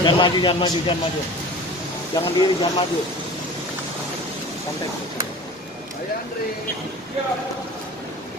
Jangan maju, jangan maju, jangan maju. Jangan diri, jangan maju. Santai.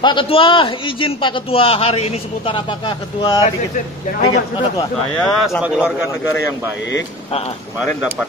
Pak Ketua, izin Pak Ketua hari ini seputar apakah Ketua dikit, dikit Pak Ketua? Saya sebagai warga negara yang baik, Ah, ah. kemarin dapat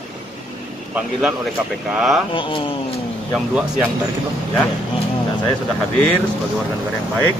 panggilan oleh KPK jam 2 siang tadi itu ya. Mm-mm. Dan saya sudah hadir sebagai warga negara yang baik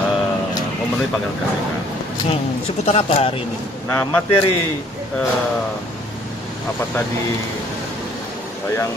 eh, memenuhi panggilan KPK. Hmm, seputar apa hari ini? Nah, materi eh, apa tadi yang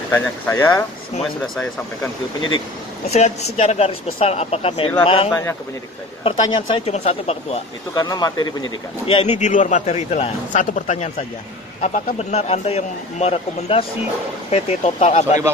ditanya ke saya, semuanya Hmm. sudah saya sampaikan ke penyidik. Se- Secara garis besar, apakah Silakan memang tanya ke penyidik saja. pertanyaan saya cuma satu Pak Ketua. Itu karena materi penyidikan. Ya ini di luar materi itulah. Satu pertanyaan saja. Apakah benar Anda yang merekomendasi PT Total Abadi.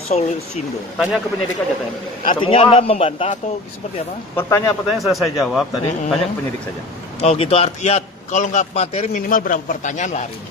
Solusindo? Tanya ke penyidik aja tanya. Artinya Semua Anda membantah atau seperti apa? pertanyaan-pertanyaan sudah saya jawab tadi, Mm-mm. tanya ke penyidik saja. Oh gitu arti ya kalau nggak materi minimal berapa pertanyaan lah hari ini?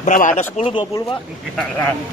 Berapa ada 10 20 Pak?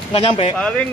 Nggak nyampe. Paling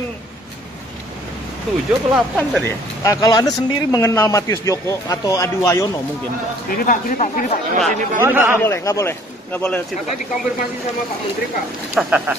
7 atau 8 tadi ya? Ah, kalau Anda sendiri mengenal Matius Joko atau Adi Wayono mungkin Pak? Ini Pak, ini Pak, ini Pak. Pak, Sini, Pak. ini Pak, nggak boleh, nggak boleh, nggak boleh situ. Pak. dikonfirmasi sama Pak Menteri, Pak.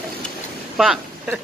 Pak,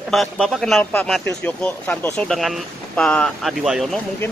Ba- Bapak kenal Pak Matius Joko Santoso dengan Pak Adi Wayono mungkin?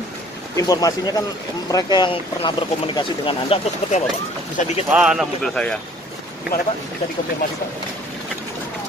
Informasinya kan mereka yang pernah berkomunikasi dengan Anda atau seperti apa Pak? Bisa dikit Pak? Mana mobil saya? Gimana Pak? Bisa dikonfirmasi Pak?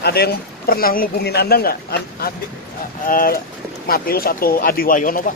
Ada yang pernah ngubungin Anda nggak? Ad- Adi, a- a- Matius atau Adi Wayono Pak?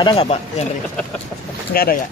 Ada nggak Pak? Yandri? Nggak ada ya?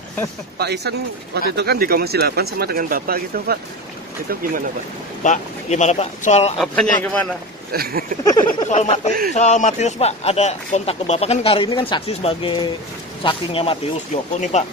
Pak Isan waktu itu kan di Komisi 8 sama dengan Bapak gitu, Pak. Itu gimana, Pak? Pak, gimana Pak? Soal Apanya yang gimana? soal Matius, soal Matius Pak, ada kontak ke Bapak kan hari ini kan saksi sebagai saksinya Matius Joko nih Pak.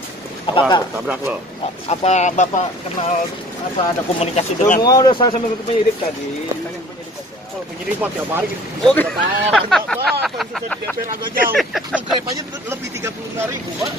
Apakah tabrak lo? apa Bapak kenal apa ada komunikasi dengan Semua udah saya sampai ke penyidik tadi. Tanya penyidik Oh, penyidik Pak tiap hari gitu. Oh, Udah tahu, Pak. Bapak itu saya di DPR agak jauh. Ngegrep aja lebih 35 ribu, Pak.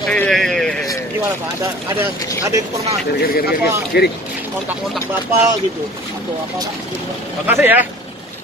Gimana Pak? Ada ada ada yang pernah Giri, giri, giri, giri, kontak-kontak Bapak gitu atau apa Pak? Terima kasih ya.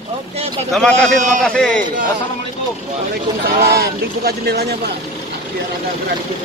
Oke, Pak. Terima kasih, terima kasih. Assalamualaikum. Waalaikumsalam. Dibuka jendelanya, Pak. Biar ada berani gitu.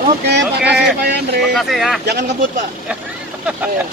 Oke, Pak Oke. kasih Pak Yandri. Terima kasih ya. Jangan ngebut, Pak. Ayo.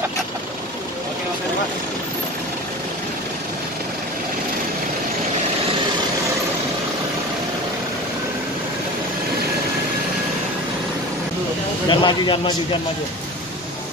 Jangan maju, jangan maju, jangan maju.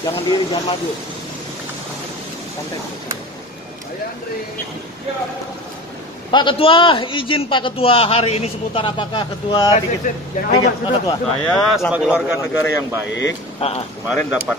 Jangan diri, jangan maju. Santai. Pak Ketua, izin Pak Ketua hari ini seputar apakah Ketua dikit, dikit Pak Ketua. Saya sebagai warga negara yang baik, Ah, ah. kemarin dapat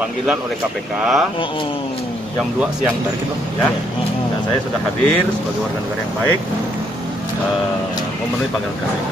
panggilan oleh KPK jam 2 siang tadi itu ya. Saya sudah hadir sebagai warga negara yang baik eh, memenuhi panggilan KPK.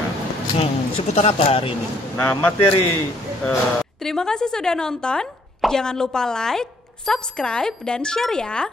Hmm, seputar apa hari ini? Nah, materi eh, Terima kasih sudah nonton. Jangan lupa like, subscribe, dan share ya.